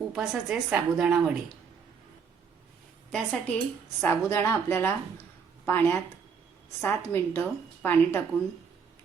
उपासाचे साबुदाणा वडे. त्यासाठी साबुदाणा आपल्याला पाण्यात सात मिनटं पाणी टाकून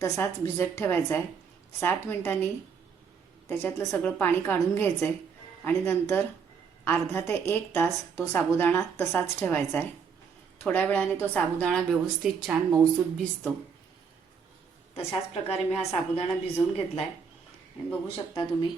तसाच भिजत ठेवायचा आहे. सात मिनटांनी त्याच्यातलं सगळं पाणी काढून घ्यायचं आहे आणि नंतर अर्धा ते एक तास तो साबुदाणा तसाच ठेवायचा आहे. थोड्या वेळाने तो साबुदाणा व्यवस्थित छान मऊसूत भिजतो. तशाच प्रकारे मी हा साबुदाणा भिजवून घेतला आहे आणि बघू शकता तुम्ही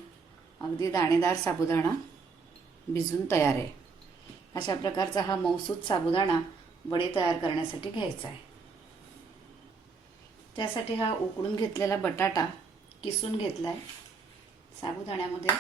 अगदी दाणेदार साबुदाणा भिजून तयार आहे. अशा प्रकारचा हा मौसूद साबुदाणा वडे तयार करण्यासाठी घ्यायचा आहे. त्यासाठी हा उकडून घेतलेला बटाटा किसून घेतला आहे साबुदाण्यामध्ये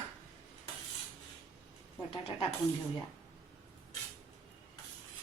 बटाटा टाकून घेऊया.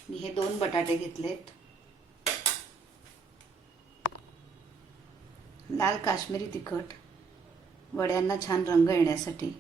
मी हे दोन बटाटे घेतलेत. लाल काश्मीरी तिखट वड्यांना छान रंग येण्यासाठी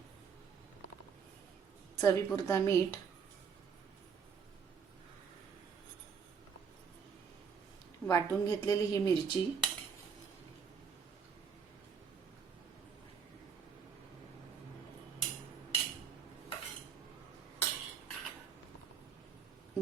चवीपुरता मीठ. वाटून घेतलेली ही मिरची.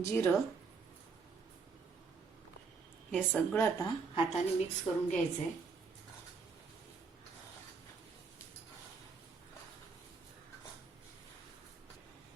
जिरं. हे सगळं आता हाताने मिक्स करून घ्यायचं आहे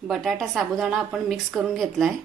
बटाटा साबुदाणा आपण मिक्स करून घेतला आहे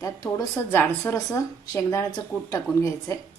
त्यात थोडंसं जाडसर असं शेंगदाण्याचं कूट टाकून घ्यायचं आहे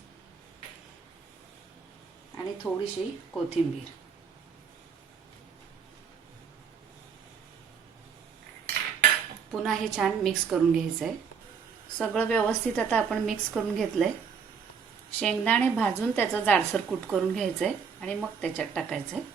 आणि थोडीशी कोथिंबीर. पुन्हा हे छान मिक्स करून घ्यायचं आहे सगळं व्यवस्थित आता आपण मिक्स करून घेतलं आहे शेंगदाणे भाजून त्याचं जाडसर कूट करून घ्यायचं आहे आणि मग त्याच्यात टाकायचं आहे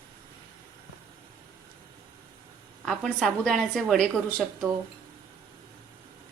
आपण साबुदाण्याचे वडे करू शकतो.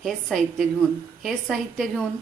हेच साहित्य घेऊन हेच साहित्य घेऊन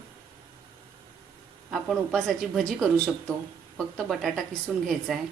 आपण उपासाची भजी करू शकतो. फक्त बटाटा किसून घ्यायचा आहे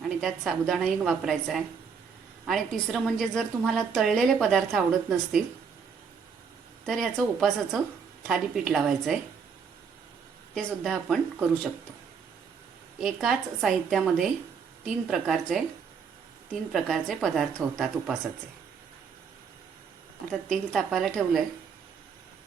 आणि त्यात साबुदाणाही वापरायचा आहे आणि तिसरं म्हणजे जर तुम्हाला तळलेले पदार्थ आवडत नसतील तर याचं उपासाचं थालीपीठ लावायचं आहे ते सुद्धा आपण करू शकतो. एकाच साहित्यामध्ये तीन प्रकारचे तीन प्रकारचे पदार्थ होतात उपासाचे. आता तेल तापायला ठेवलं आहे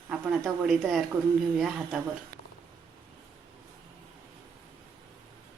आपण आता वडे तयार करून घेऊया हातावर.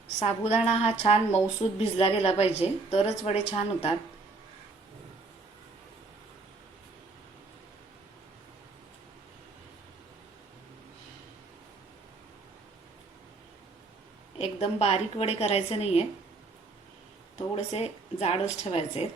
साबुदाणा हा छान मौसूद भिजला गेला पाहिजे तरच वडे छान होतात. एकदम बारीक वडे करायचे नाही आहे थोडेसे जाडच ठेवायचे आहेत.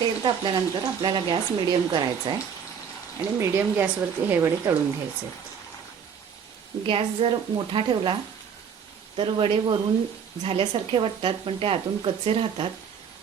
तेल तापल्यानंतर आपल्याला गॅस मिडियम करायचा आहे. आणि मिडियम गॅसवरती हे वडे तळून घ्यायचे आहेत. गॅस जर मोठा ठेवला तर वडे वरून झाल्यासारखे वाटतात पण ते आतून कच्चे राहतात.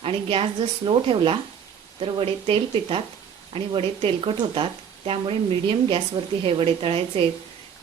आणि गॅस जर स्लो ठेवला तर वडे तेल पितात आणि वडे तेलकट होतात. त्यामुळे मीडियम गॅसवरती हे वडे तळायचे.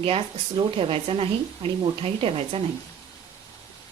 गॅस स्लो ठेवायचा नाही आणि मोठाही ठेवायचा नाही.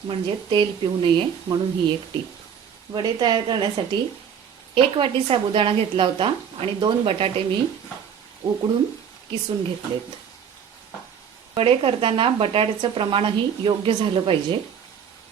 म्हणजे तेल पिऊ नये म्हणून ही एक टीप. वडे तयार करण्यासाठी एक वाटी साबुदाणा घेतला होता आणि दोन बटाटे मी उकडून किसून घेतलेत. वडे करताना बटाट्याचं प्रमाणही योग्य झालं पाहिजे.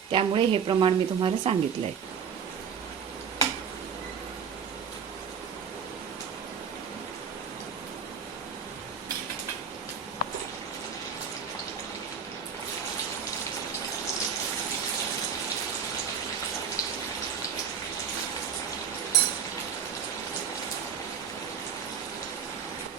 त्यामुळे हे प्रमाण मी तुम्हाला सांगितलं आहे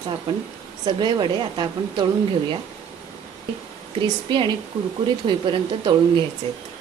तर आपण सगळे वडे आता आपण तळून घेऊया. क्रिस्पी आणि कुरकुरीत होईपर्यंत तळून घ्यायचे आहेत.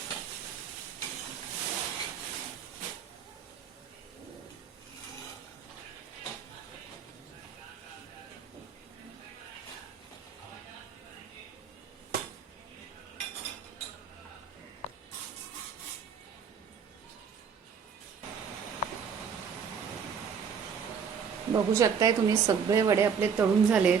बघू शकताय तुम्ही सगळे वडे आपले तळून झालेत.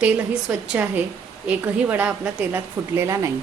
तेलही स्वच्छ आहे. एकही वडा आपला तेलात फुटलेला नाही.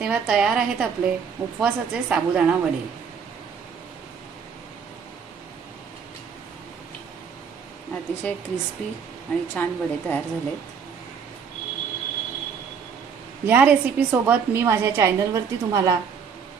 तेव्हा तयार आहेत आपले उपवासाचे साबुदाणा वडे. अतिशय क्रिस्पी आणि छान वडे तयार झालेत. या रेसिपीसोबत मी माझ्या चॅनलवरती तुम्हाला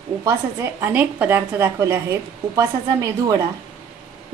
उपासाचे अनेक पदार्थ दाखवले आहेत. उपासाचा मेदूवडा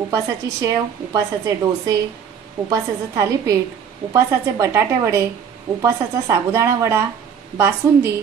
उपासाची शेव उपासाचे डोसे उपासाचं थालीपीठ उपासाचे बटाटे वडे उपासाचा साबुदाणा वडा बासुंदी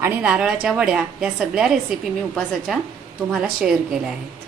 आणि नारळाच्या वड्या या सगळ्या रेसिपी मी उपासाच्या तुम्हाला शेअर केल्या आहेत.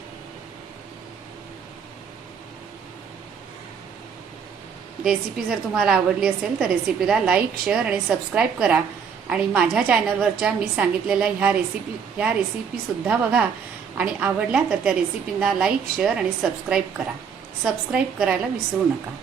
रेसिपी जर तुम्हाला आवडली असेल तर रेसिपीला लाईक शेअर आणि सबस्क्राईब करा. आणि माझ्या चॅनलवरच्या मी सांगितलेल्या ह्या रेसिपी ह्या रेसिपीसुद्धा बघा. आणि आवडल्या तर त्या रेसिपींना लाईक शेअर आणि सबस्क्राईब करा. सबस्क्राईब करायला विसरू नका.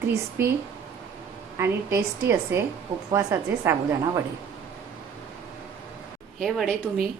क्रिस्पी आणि टेस्टी असे उपवासाचे साबुदाणा वडे. हे वडे तुम्ही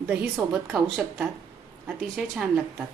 दहीसोबत खाऊ शकतात. अतिशय छान लागतात.